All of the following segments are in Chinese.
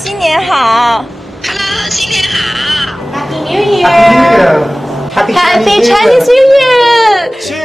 新年好！Hello，新年好！Happy New Year！Happy Chinese New Year！Cheers！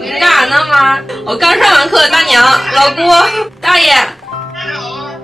你干啥呢吗？我刚上完课，大娘、老姑、大爷。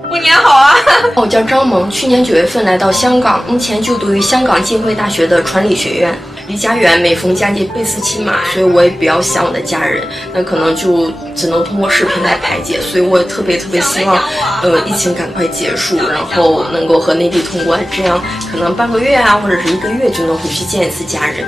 过年好啊！我叫张萌，去年九月份来到香港，目前就读于香港浸会大学的传理学院。离家远，每逢佳节倍思亲嘛，所以我也比较想我的家人。那可能就只能通过视频来排解，所以我也特别特别希望，呃，疫情赶快结束，然后能够和内地通关，这样可能半个月啊，或者是一个月就能回去见一次家人。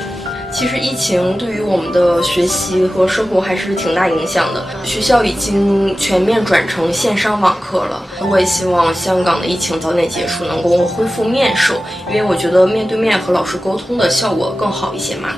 其实疫情对于我们的学习和生活还是挺大影响的。学校已经全面转成线上网课了。我也希望香港的疫情早点结束，能够恢复面授，因为我觉得面对面和老师沟通的效果更好一些嘛。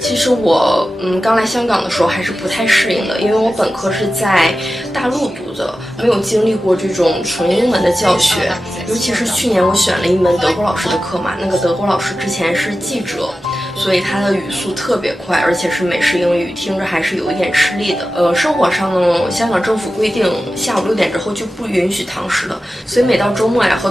其实我嗯刚来香港的时候还是不太适应的，因为我本科是在大陆读的，没有经历过这种纯英文的教学。尤其是去年我选了一门德国老师的课嘛，那个德国老师之前是记者。所以他的语速特别快，而且是美式英语，听着还是有一点吃力的。呃，生活上呢，香港政府规定下午六点之后就不允许堂食了，所以每到周末呀，和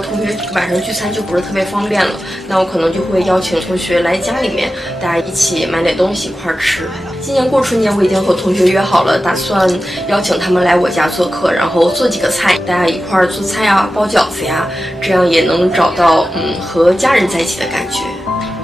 同学晚上聚餐就不是特别方便了。那我可能就会邀请同学来家里面，大家一起买点东西一块吃。今年过春节，我已经和同学约好了，打算邀请他们来我家做客，然后做几个菜，大家一块儿做菜呀，包饺子呀，这样也能找到嗯和家人在一起的感觉。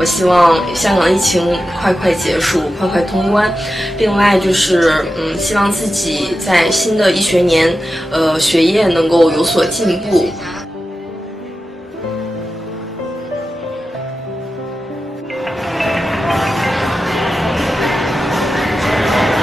我希望香港疫情快快结束，快快通关。另外就是，嗯，希望自己在新的一学年，呃，学业能够有所进步。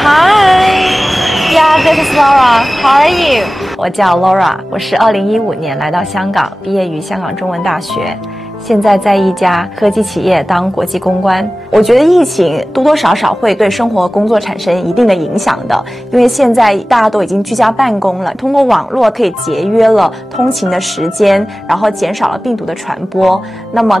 Hi，Yeah，this is Laura. How are you？我叫 Laura，我是二零一五年来到香港，毕业于香港中文大学。现在在一家科技企业当国际公关，我觉得疫情多多少少会对生活工作产生一定的影响的，因为现在大家都已经居家办公了，通过网络可以节约了通勤的时间，然后减少了病毒的传播。那么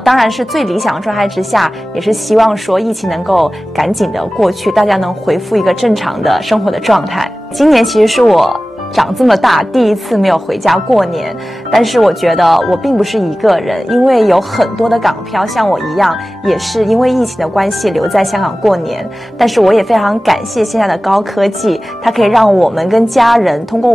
当然是最理想的状态之下，也是希望说疫情能够赶紧的过去，大家能恢复一个正常的生活的状态。今年其实是我。长这么大，第一次没有回家过年，但是我觉得我并不是一个人，因为有很多的港漂像我一样，也是因为疫情的关系留在香港过年。但是我也非常感谢现在的高科技，它可以让我们跟家人通过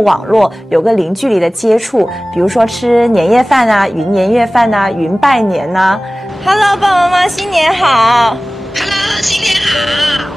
网络有个零距离的接触，比如说吃年夜饭啊、云年夜饭呐、云拜年呐。Hello，爸爸妈妈，新年好！Hello，新年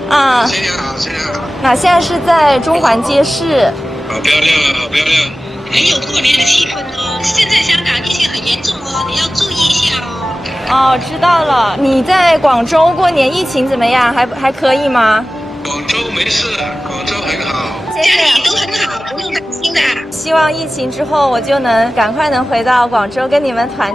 好！啊，新年好，新年好！那现在是在中环街市。好漂亮啊！好漂亮，很有过年的气氛哦。现在香港疫情很严重哦，你要注意一下哦。哦，知道了。你在广州过年疫情怎么样？还还可以吗？广州没事，广州很好，家里都很好，不用担心的。希望疫情之后我就能赶快能回到广州跟你们团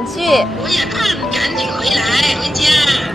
聚。我也盼赶紧回来回家。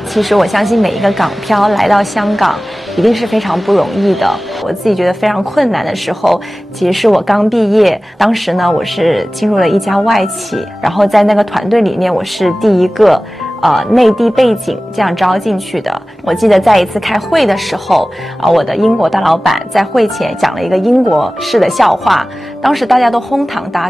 其实我相信每一个港漂来到香港。一定是非常不容易的。我自己觉得非常困难的时候，其实是我刚毕业，当时呢，我是进入了一家外企，然后在那个团队里面，我是第一个。呃，内地背景这样招进去的。我记得在一次开会的时候，啊，我的英国大老板在会前讲了一个英国式的笑话，当时大家都哄堂大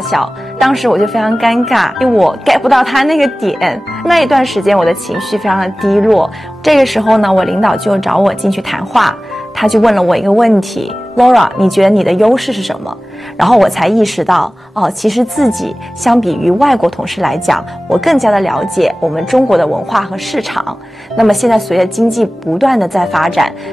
笑。当时我就非常尴尬，因为我 get 不到他那个点。那一段时间我的情绪非常的低落。这个时候呢，我领导就找我进去谈话，他就问了我一个问题：Laura，你觉得你的优势是什么？然后我才意识到，哦，其实自己相比于外国同事来讲，我更加的了解我们中国的文化和市场。那么现在随着经济不断的在发展，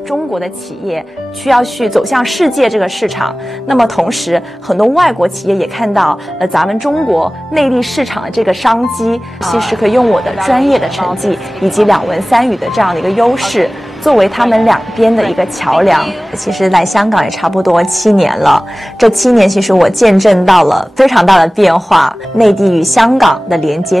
中国的企业需要去走向世界这个市场。那么同时，很多外国企业也看到，呃，咱们中国内地市场的这个商机，其实可以用我的专业的成绩以及两文三语的这样的一个优势。作为他们两边的一个桥梁，其实来香港也差不多七年了。这七年，其实我见证到了非常大的变化，内地与香港的连接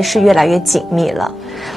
是越来越紧密了。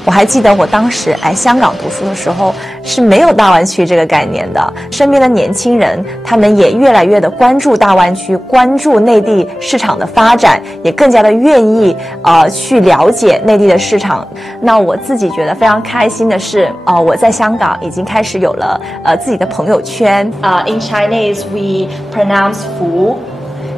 我还记得我当时来香港读书的时候是没有大湾区这个概念的，身边的年轻人他们也越来越的关注大湾区，关注内地市场的发展，也更加的愿意呃去了解内地的市场。那我自己觉得非常开心的是，呃，我在香港已经开始有了呃自己的朋友圈。啊、i n Chinese we pronounce "fu"。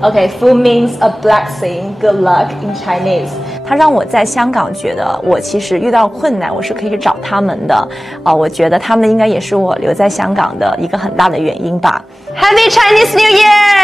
Okay, "fu" means a blessing, good luck in Chinese. 他让我在香港觉得，我其实遇到困难，我是可以去找他们的。啊、我觉得他们应该也是我留在香港的一个很大的原因吧。Happy Chinese New Year!